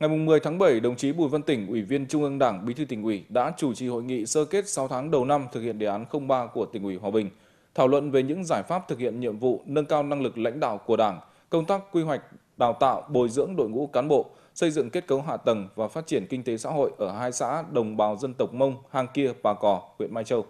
Ngày 10 tháng 7, đồng chí Bùi Văn Tỉnh, Ủy viên Trung ương Đảng, Bí thư tỉnh ủy đã chủ trì hội nghị sơ kết 6 tháng đầu năm thực hiện đề án 03 của tỉnh ủy Hòa Bình, thảo luận về những giải pháp thực hiện nhiệm vụ nâng cao năng lực lãnh đạo của Đảng, công tác quy hoạch, đào tạo, bồi dưỡng đội ngũ cán bộ, xây dựng kết cấu hạ tầng và phát triển kinh tế xã hội ở hai xã đồng bào dân tộc Mông, Hang Kia, Bà Cò, huyện Mai Châu.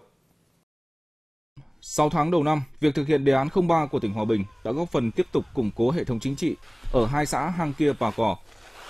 6 tháng đầu năm, việc thực hiện đề án 03 của tỉnh Hòa Bình đã góp phần tiếp tục củng cố hệ thống chính trị ở hai xã Hang Kia, Bà Cò,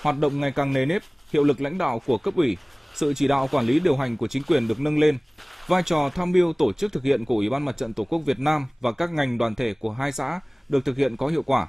hoạt động ngày càng nề nếp, hiệu lực lãnh đạo của cấp ủy, sự chỉ đạo quản lý điều hành của chính quyền được nâng lên, vai trò tham mưu tổ chức thực hiện của Ủy ban Mặt trận Tổ quốc Việt Nam và các ngành đoàn thể của hai xã được thực hiện có hiệu quả.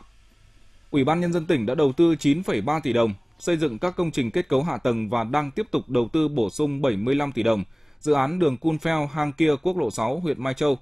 Ủy ban nhân dân tỉnh đã đầu tư 9,3 tỷ đồng xây dựng các công trình kết cấu hạ tầng và đang tiếp tục đầu tư bổ sung 75 tỷ đồng dự án đường Cun Pheo Hang Kia quốc lộ 6 huyện Mai Châu.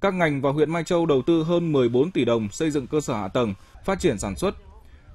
Các ngành và huyện Mai Châu đầu tư hơn 14 tỷ đồng xây dựng cơ sở hạ tầng, phát triển sản xuất,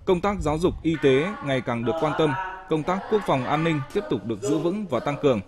công tác giáo dục y tế ngày càng được quan tâm, công tác quốc phòng an ninh tiếp tục được giữ vững và tăng cường.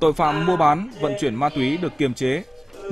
Tội phạm mua bán, vận chuyển ma túy được kiềm chế.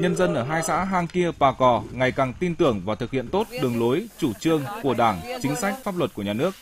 Nhân dân ở hai xã Hang Kia, Pà Cò ngày càng tin tưởng và thực hiện tốt đường lối, chủ trương của Đảng, chính sách pháp luật của nhà nước.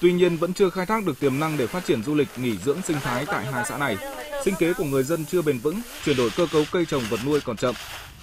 Tuy nhiên vẫn chưa khai thác được tiềm năng để phát triển du lịch nghỉ dưỡng sinh thái tại hai xã này. Sinh kế của người dân chưa bền vững, chuyển đổi cơ cấu cây trồng vật nuôi còn chậm.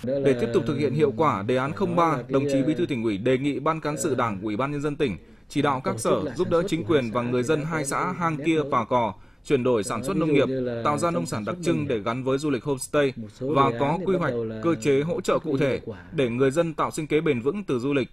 Để tiếp tục thực hiện hiệu quả đề án 03, đồng chí Bí thư tỉnh ủy đề nghị Ban cán sự Đảng, Ủy ban nhân dân tỉnh chỉ đạo các sở giúp đỡ chính quyền và người dân hai xã Hang Kia, và Cò chuyển đổi sản xuất nông nghiệp, tạo ra nông sản đặc trưng để gắn với du lịch homestay và có quy hoạch, cơ chế hỗ trợ cụ thể để người dân tạo sinh kế bền vững từ du lịch.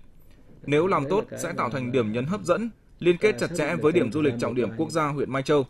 Nếu làm tốt sẽ tạo thành điểm nhấn hấp dẫn, liên kết chặt chẽ với điểm du lịch trọng điểm quốc gia huyện Mai Châu.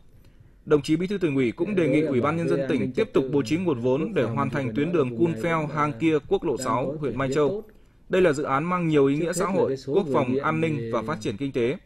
Đồng chí Bí thư Tỉnh ủy cũng đề nghị Ủy ban nhân dân tỉnh tiếp tục bố trí nguồn vốn để hoàn thành tuyến đường Cun Pheo Hang Kia quốc lộ 6 huyện Mai Châu đây là dự án mang nhiều ý nghĩa xã hội, quốc phòng, an ninh và phát triển kinh tế,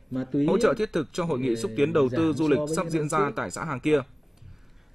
hỗ trợ thiết thực cho hội nghị xúc tiến đầu tư du lịch sắp diễn ra tại xã Hàng Kia.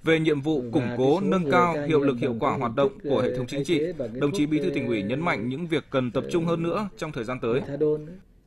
Về nhiệm vụ củng cố, nâng cao hiệu lực hiệu quả hoạt động của hệ thống chính trị, đồng chí Bí thư tỉnh ủy nhấn mạnh những việc cần tập trung hơn nữa trong thời gian tới.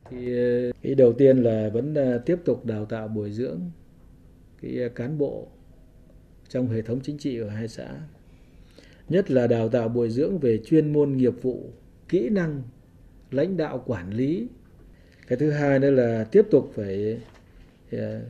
Thì cái đầu tiên là vẫn tiếp tục đào tạo bồi dưỡng cái cán bộ trong hệ thống chính trị ở hai xã. Nhất là đào tạo bồi dưỡng về chuyên môn nghiệp vụ kỹ năng lãnh đạo quản lý. Cái thứ hai nữa là tiếp tục phải ờ,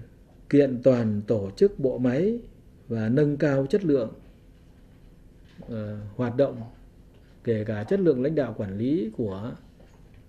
kiện toàn tổ chức bộ máy và nâng cao chất lượng ờ, hoạt động, kể cả chất lượng lãnh đạo quản lý của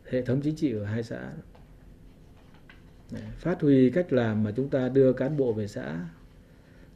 hệ thống chính trị ở hai xã. Phát huy cách làm mà chúng ta đưa cán bộ về xã.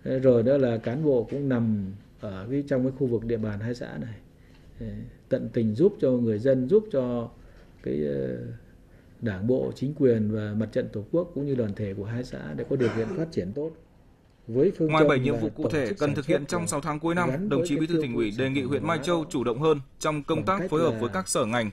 Rồi đó là cán bộ cũng nằm ở cái, trong cái khu vực địa bàn hai xã này. Tận tình giúp cho người dân, giúp cho cái ờ, đảng bộ chính quyền và mặt trận tổ quốc cũng như đoàn thể của hai xã để có điều kiện phát triển tốt với phương Ngoài 7 nhiệm vụ cụ thể cần thực hiện trong 6 tháng cuối năm, đồng chí Bí thư tỉnh ủy đề nghị huyện Mai Châu chủ động hơn trong công tác phối hợp với các sở ngành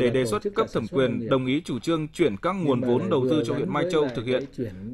để đề xuất cấp thẩm quyền đồng ý chủ trương chuyển các nguồn vốn đầu tư cho huyện Mai Châu thực hiện.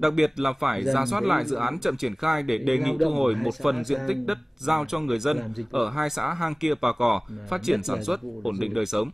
Đặc biệt là phải ra soát lại dự án chậm triển khai để đề nghị thu hồi một phần diện tích đất giao cho người dân ở hai xã Hang Kia Pà Cò phát triển sản xuất, ổn định đời sống.